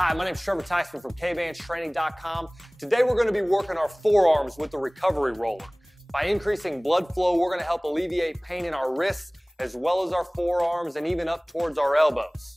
Hi, my name is Trevor Tyson from KBandsTraining.com. Today we're going to be working our forearms with the recovery roller. By increasing blood flow, we're going to help alleviate pain in our wrists as well as our forearms and even up towards our elbows.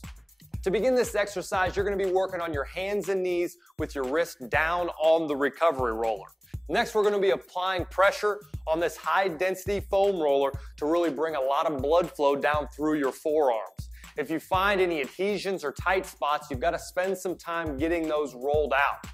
To begin this exercise, you're going to be working on your hands and knees with your wrist down on the recovery roller. Next, we're going to be applying pressure on this high density foam roller to really bring a lot of blood flow down through your forearms. If you find any adhesions or tight spots, you've got to spend some time getting those rolled out.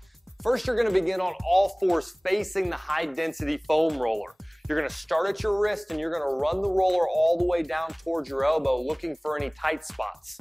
First, you're gonna begin on all fours facing the high density foam roller. You're gonna start at your wrist and you're gonna run the roller all the way down towards your elbow looking for any tight spots.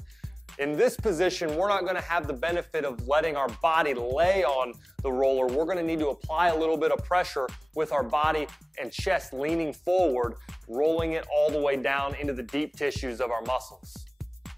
In this position, we're not gonna have the benefit of letting our body lay on the roller. We're gonna need to apply a little bit of pressure with our body and chest leaning forward, rolling it all the way down into the deep tissues of our muscles.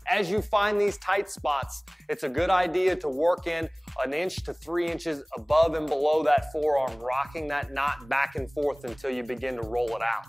As you find these tight spots, it's a good idea to work in an inch to three inches above and below that forearm, rocking that knot back and forth until you begin to roll it out.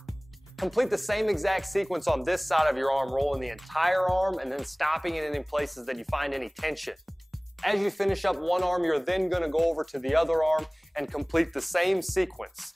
Complete the same exact sequence on this side of your arm, rolling the entire arm and then stopping in places that you find any tension. As you finish up one arm, you're then gonna go over to the other arm and complete the same sequence.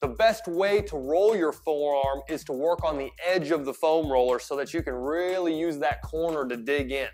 The best way to roll your forearm is to work on the edge of the foam roller so that you can really use that corner to dig in.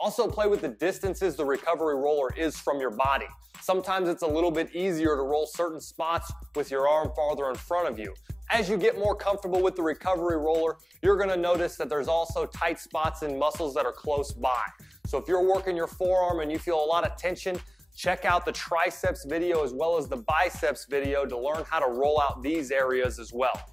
Also play with the distances the recovery roller is from your body. Sometimes it's a little bit easier to roll certain spots with your arm farther in front of you. As you get more comfortable with the recovery roller, you're gonna notice that there's also tight spots and muscles that are close by. So if you're working your forearm and you feel a lot of tension, Check out the triceps video as well as the biceps video to learn how to roll out these areas as well.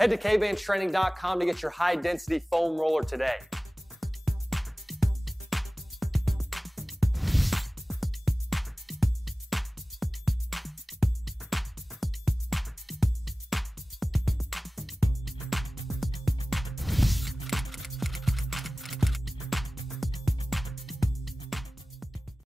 Head to kbandstraining.com to get your high density foam roller today.